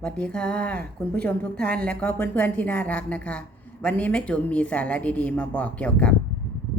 สวัสดีค่ะ คุณผู้ชมทุกท่านและก็เพื่อนๆที่น่ารักนะคะ วันนี้แม่จุ๋มมีสาระดีๆ มาบอกเกี่ยวกับ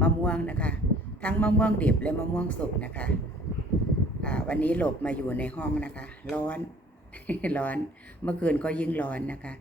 มะม่วงนะคะ ทั้งมะม่วงดิบและมะม่วงสุกนะคะวันนี้หลบมาอยู่ในห้องนะคะ ร้อนร้อนเมื่อคืนก็ยิ่งร้อนนะคะ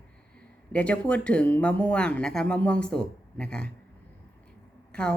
เดี๋ยวจะพูดถึงมะม่วงนะคะมะม่วงสุกนะคะเขา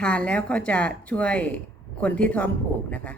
ทานแล้วเขาจะช่วยคนที่ท้องผูกนะคะ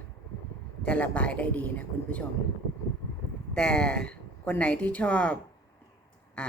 จะระบายได้ดีนะคุณผู้ชม แต่คนไหนที่ชอบ อ่า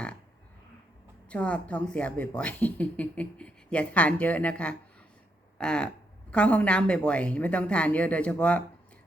ชอบท้องเสียบ่อยๆ อย่าทานเยอะนะคะอ่าเข้าห้องน้ำบ่อยๆ ไม่ต้องทานเยอะโดยเฉพาะ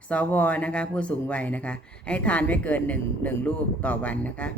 สวนะคะ ผู้สูงวัยนะคะ ให้ทานไม่เกินหนึ่งหนึ่งลูกต่อวันนะคะ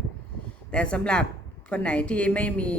แต่สำหรับคนไหนที่ไม่มี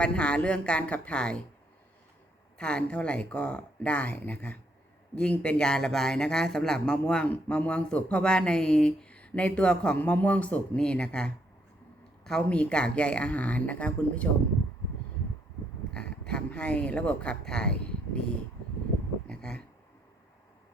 ปัญหาเรื่องการขับถ่าย ทานเท่าไหร่ก็ได้นะคะ ยิ่งเป็นยาระบายนะคะสำหรับมะม่วงมะม่วงสุกเพราะว่าใน ในตัวของมะม่วงสุกนี่นะคะ เขามีกากใยอาหารนะคะ คุณผู้ชมทำให้ระบบขับถ่ายดีนะคะ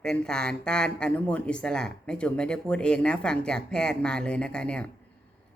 เป็นสารต้านอนุมูลอิสระแม่จุ๋มไม่ได้พูดเองนะ ฟังจากแพทย์มาเลยนะคะเนี่ย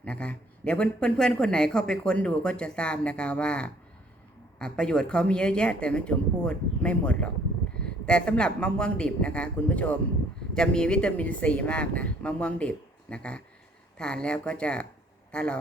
นะคะ เดี๋ยวเพื่อนเพื่อนคนไหนเข้าไปค้นดูก็จะทราบนะคะว่าประโยชน์เขามีเยอะแยะ แต่แม่จุ๋มพูดไม่หมดหรอก แต่สำหรับมะม่วงดิบนะคะ คุณผู้ชมจะมีวิตามินซีมากนะมะม่วงดิบ นะคะ ทานแล้วก็จะถ้าเรา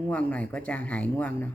ง่วงหน่อยก็จะหายง่วงเนาะ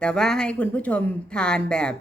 แต่ว่าให้คุณผู้ชมทานแบบ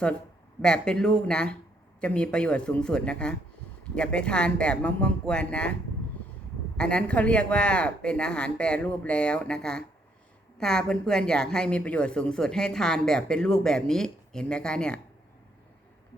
สดแบบเป็นลูกนะ จะมีประโยชน์สูงสุดนะคะ อย่าไปทานแบบมะม่วงกวนนะ อันนั้นเขาเรียกว่าเป็นอาหารแปรรูปแล้วนะคะ ถ้าเพื่อนๆอยากให้มีประโยชน์สูงสุด ให้ทานแบบเป็นลูกแบบนี้ เห็นไหมคะเนี่ย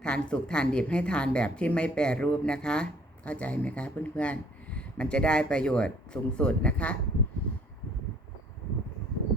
ทานสุกทานดิบให้ทานแบบที่ไม่แปรรูปนะคะ เข้าใจไหมคะเพื่อนๆ มันจะได้ประโยชน์สูงสุดนะคะ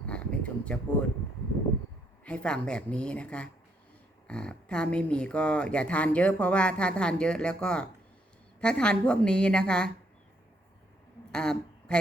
อ่าแม่ชมจะพูดให้ฟังแบบนี้นะคะอ่าถ้าไม่มีก็อย่าทานเยอะเพราะว่าถ้าทานเยอะแล้วก็ ถ้าทานพวกนี้นะคะอ่าไข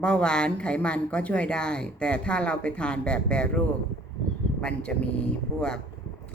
เบาหวานไขมันก็ช่วยได้ แต่ถ้าเราไปทานแบบแปรรูป มันจะมีพวก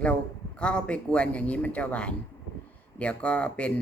เราเขาเอาไปกวนอย่างนี้มันจะหวาน เดี๋ยวก็เป็น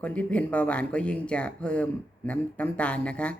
คนที่เป็นเบาหวานก็ยิ่งจะเพิ่มน้ำน้ำตาลนะคะ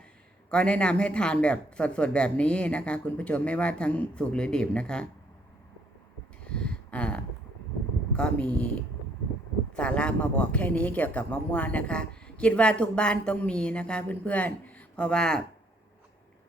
ก็แนะนำให้ทานแบบสดๆแบบนี้นะคะ คุณผู้ชมไม่ว่าทั้งสุกหรือดิบนะคะอ่าก็มีสาระมาบอกแค่นี้เกี่ยวกับมะม่วงนะคะ คิดว่าทุกบ้านต้องมีนะคะ เพื่อนๆ เพราะว่า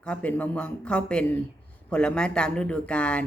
เขาเป็นมะม่วงเขาเป็นผลไม้ตามฤดูกาล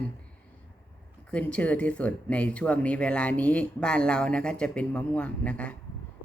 ขึ้นชื่อที่สุดในช่วงนี้เวลานี้บ้านเรานะคะจะเป็นมะม่วงนะคะ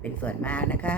เป็นส่วนมากนะคะ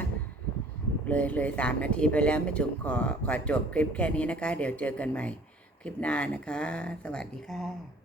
เลยเลยสามนาทีไปแล้วแม่จุมขอขอจบคลิปแค่นี้นะคะ เดี๋ยวเจอกันใหม่คลิปหน้านะคะ สวัสดีค่ะ